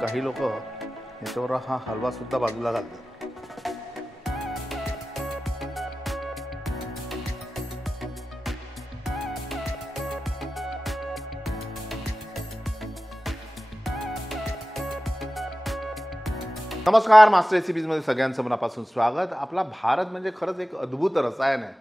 काही लोक याच्यावर हा हलवा सुद्धा बाजूला घालतात. नमस्कार मास्टर रेसिपीजमध्ये सगळ्यांचं मनापासून स्वागत. आपला भारत म्हणजे खरंच एक अद्भुत रसायन आहे.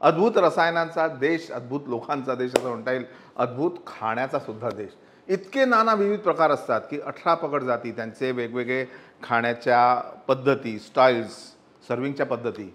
अद्भुत रसायनांचा देश अद्भुत लोकांचा देश असं म्हणता येईल. अद्भुत खाण्याचा सुद्धा देश. इतके नाना विविध प्रकार असतात की अठरा पकड जाती त्यांचे वेगवेगळे खाण्याच्या पद्धती स्टाईल्स सर्विंगच्या पद्धती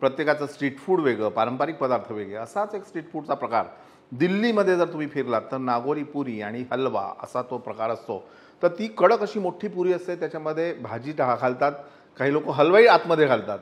प्रत्येकाचं स्ट्रीट फूड वेगळं पारंपरिक पदार्थ वेगळे असाच एक स्ट्रीट फूडचा प्रकार. दिल्लीमध्ये जर तुम्ही फिरलात तर नागोरी पुरी आणि हलवा असा तो प्रकार असतो. तर ती कडक अशी मोठी पुरी असते त्याच्यामध्ये भाजी टा घालतात. काही लोक हलवाही आतमध्ये घालतात.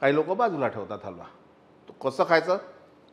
काही लोक बाजूला ठेवतात हलवा. तो कसं खायचं?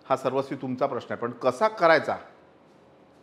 हा सर्वस्वी तुमचा प्रश्न आहे. पण कसा करायचा?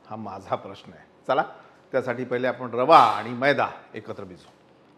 हा माझा प्रश्न आहे. चला त्यासाठी पहिले आपण रवा आणि मैदा एकत्र भिजू.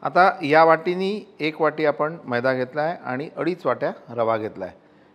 आता या वाटीनी एक वाटी आपण मैदा घेतला आहे आणि अडीच वाट्या रवा घेतला आहे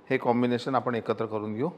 हे कॉम्बिनेशन आपण एकत्र करून घेऊ.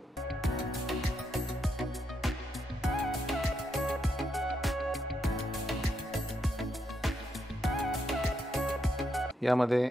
यामध्ये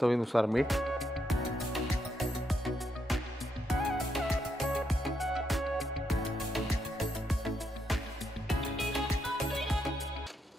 चवीनुसार मीठ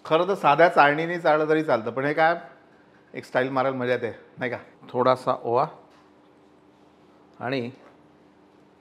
खरं तर साध्या चाळणीने चाळलं तरी चालतं पण हे काय? एक स्टाईल मारायला मजा येते नाही का? थोडासा ओवा आणि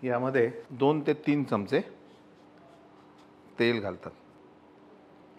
यामध्ये दोन ते तीन चमचे तेल घालतात.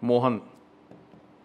मोहन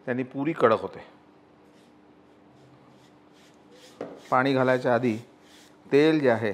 त्यांनी पुरी कडक होते. पाणी घालायच्या आधी तेल जे आहे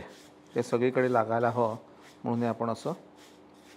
ते सगळीकडे लागायला हवं म्हणून हे आपण असं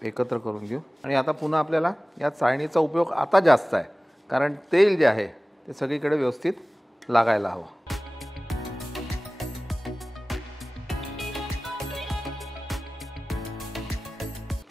एकत्र करून घेऊ. आणि आता पुन्हा आपल्याला या चाळणीचा उपयोग आता जास्त आहे. कारण तेल जे आहे ते सगळीकडे व्यवस्थित लागायला हवं.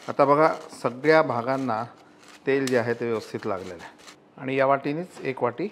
आता बघा सगळ्या भागांना तेल जे आहे ते व्यवस्थित लागलेलं आहे. आणि या वाटीनेच एक वाटी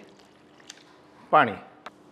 पाणी.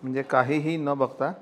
म्हणजे काहीही न बघता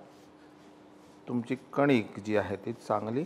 तुमची कणिक जी आहे ती चांगली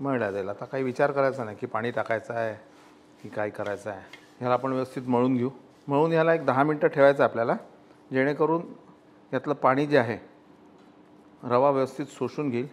मळल्या जाईल आता काही विचार करायचा नाही की पाणी टाकायचं आहे की काय करायचं आहे. ह्याला आपण व्यवस्थित मळून घेऊ. मळून ह्याला एक दहा मिनटं ठेवायचं आहे आपल्याला. जेणेकरून यातलं पाणी जे आहे रवा व्यवस्थित शोषून घेईल.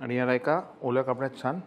आणि याला एका ओल्या कपड्यात छान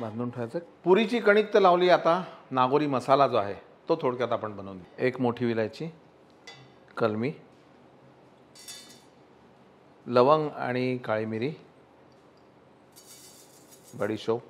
बांधून ठेवायचं. पुरीची कणिक तर लावली आता. नागोरी मसाला जो आहे तो थोडक्यात आपण बनवून एक मोठी विलायची कलमी लवंग आणि काळी मिरी. बडीशोप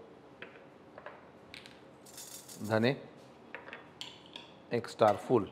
धने एक स्टार फूल.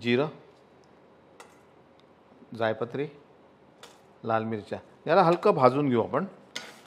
जिरं जायपत्री लाल मिरच्या. याला हलकं भाजून घेऊ आपण.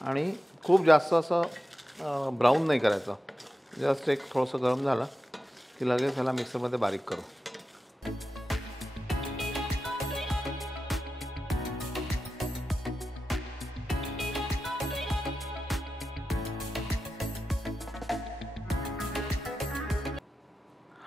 आणि खूप जास्त असं ब्राऊन नाही करायचं. जस्ट एक थोडंसं गरम झालं की लगेच ह्याला मिक्सरमध्ये बारीक करू.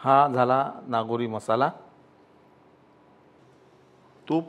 हा झाला नागोरी मसाला. तूप.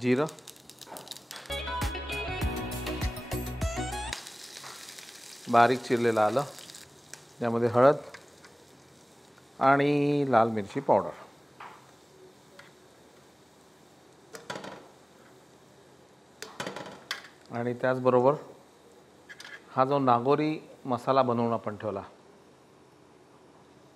जिरं. बारीक चिरलेलं आलं. त्यामध्ये हळद आणि लाल मिरची पावडर. आणि त्याचबरोबर हा जो नागोरी मसाला बनवून आपण ठेवला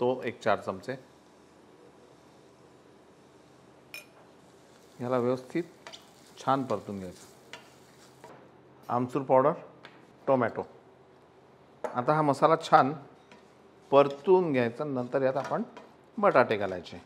तो एक चार चमचे. ह्याला व्यवस्थित छान परतून घ्यायचं. Amchur powder tomato. आता हा मसाला छान परतून घ्यायचा नंतर यात आपण बटाटे घालायचे.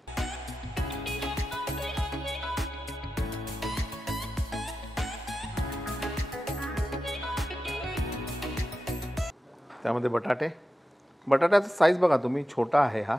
त्यामध्ये बटाटे बटाट्याचा साईज बघा तुम्ही छोटा आहे हा.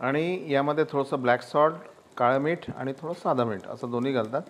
आणि यामध्ये थोडंसं ब्लॅक सॉल्ट काळं मीठ आणि थोडं साधं मीठ असं दोन्ही घालतात.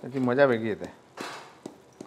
त्याची मजा वेगळी येते.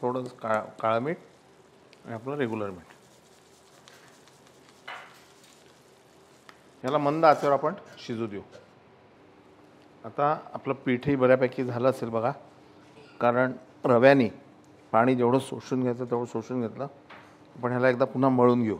थोडं काळ काळं मीठ आणि आपलं रेग्युलर मीठ. याला मंद आचेवर आपण शिजू देऊ. आता आपलं पीठही बऱ्यापैकी झालं असेल बघा कारण रव्याने पाणी जेवढं शोषून घ्यायचं तेवढं शोषून घेतलं. पण ह्याला एकदा पुन्हा मळून घेऊ.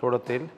थोडं तेल.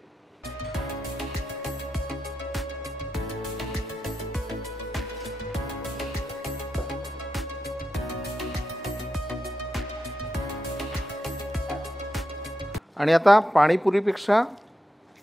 आणि आता पाणीपुरीपेक्षा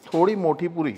थोडी मोठी पुरी.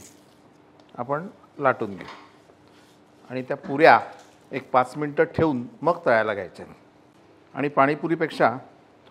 आपण लाटून घेऊ. आणि त्या पुऱ्या एक पाच मिनटं ठेवून मग तळायला घ्यायच्या. आणि पाणीपुरीपेक्षा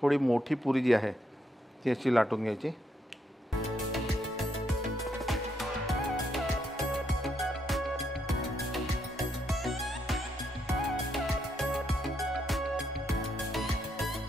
थोडी मोठी पुरी जी आहे ती अशी लाटून घ्यायची.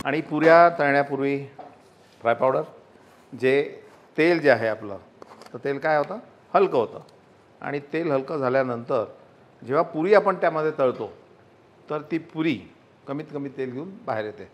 आणि पुऱ्या तळण्यापूर्वी फ्राय पावडर जे तेल जे आहे आपलं तर तेल काय होतं? हलकं होतं. आणि तेल हलकं झाल्यानंतर जेव्हा पुरी आपण त्यामध्ये तळतो तर ती पुरी कमीत कमी तेल घेऊन बाहेर येते.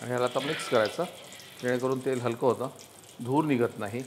आणि ह्याला आता मिक्स करायचं. जेणेकरून तेल हलकं होतं. धूर निघत नाही.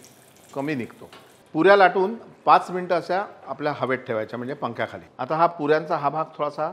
कमी निघतो. पुऱ्या लाटून पाच मिनटं अशा आपल्या हवेत ठेवायच्या म्हणजे पंख्याखाली. आता हा पुऱ्यांचा हा भाग थोडासा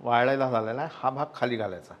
वाळलेला झालेला आहे. हा भाग खाली घालायचा.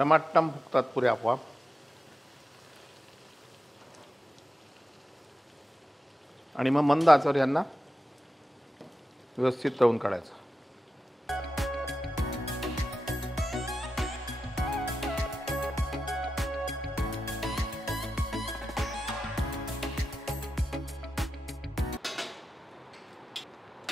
टमाटम फुगतात पुऱ्या आपोआप. आणि मग मंद आचर यांना व्यवस्थित तळून काढायचं.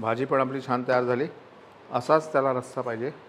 भाजी पण आपली छान तयार झाली. असाच त्याला रस्सा पाहिजे.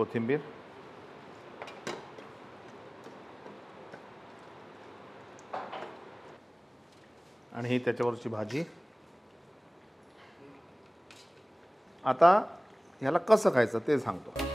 कोथिंबीर. आणि ही त्याच्यावरची भाजी. आता ह्याला कसं खायचं ते सांगतो.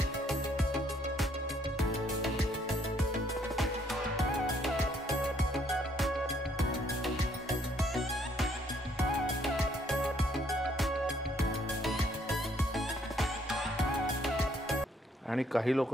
आणि काही लोक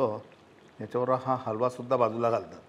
याच्यावर हा हलवासुद्धा बाजूला घालतात.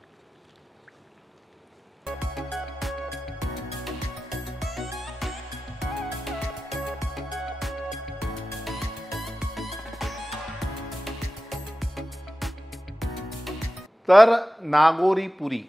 तर नागोरी पुरी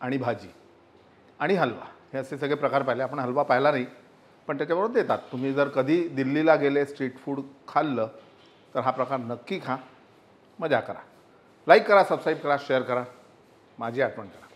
आणि भाजी आणि हलवा हे असे सगळे प्रकार पाहिले. आपण हलवा पाहिला नाही पण त्याच्याबरोबर देतात. तुम्ही जर कधी दिल्लीला गेले स्ट्रीट फूड खाल्लं तर हा प्रकार नक्की खा. मजा करा. लाईक करा सबस्क्राईब करा शेअर करा. माझी आठवण करा.